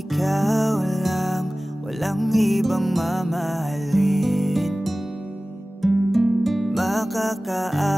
ikaw lang Walang ibang mamahalin. Makakaasang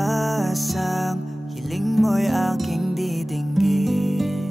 hiling mo'y aking didinggin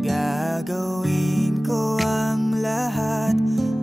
Gagawin ko ang lahat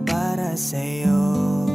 para sa'yo.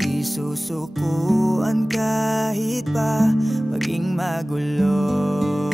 Isusukuan kahit pa maging magulo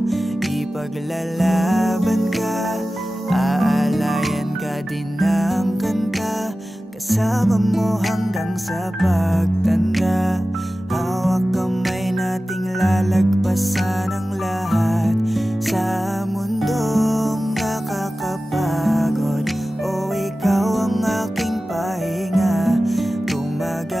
Ipaglalaban ka, aalayan ka din ng kanta. Kasama mo hanggang sa pagtanda. Hawak kamay nating lalagpasan ang lahat. Sa mundong nakakapagod O ikaw ang aking pahinga. Gumagaan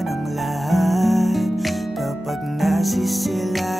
ang lahat. Kapag nasisilayan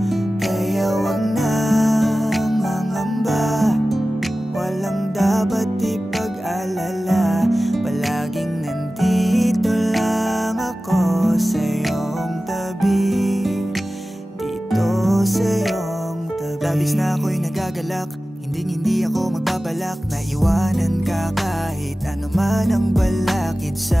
labis na ako'y nagagalak. Hinding hindi ako magbabalak. Maiwanan ka kahit ano man ang balakid sa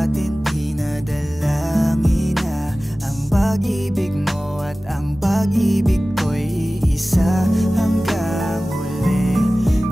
atin. Pinadalangin na ang pag-ibig mo at ang pag-ibig ko'y iisa Hanggang huli,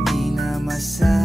di na masaya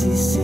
se